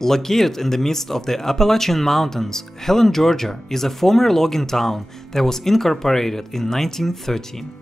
Located in the midst of the Appalachian Mountains, Helen, Georgia is a former logging town that was incorporated in 1913.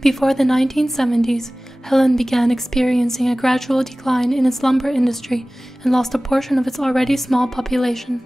Before the 1970s, Helen began experiencing a gradual decline in its lumber industry and lost a portion of its already small population.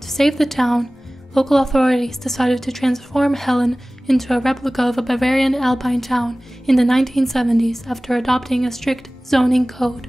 To save the town, local authorities decided to transform Helen into a replica of a Bavarian alpine town in the 1970s after adopting a strict zoning code.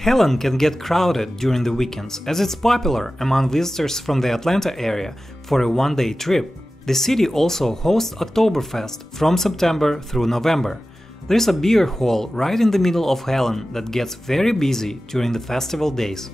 Helen can get crowded during the weekends as it's popular among visitors from the Atlanta area for a one-day trip. The city also hosts Oktoberfest from September through November. There's a beer hall right in the middle of Helen that gets very busy during the festival days.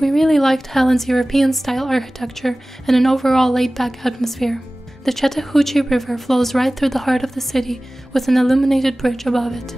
We really liked Helen's European style architecture and an overall laid back atmosphere. The Chattahoochee River flows right through the heart of the city with an illuminated bridge above it.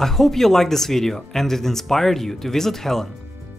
I hope you liked this video and it inspired you to visit Helen.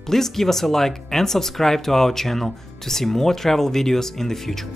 Please give us a like and subscribe to our channel to see more travel videos in the future.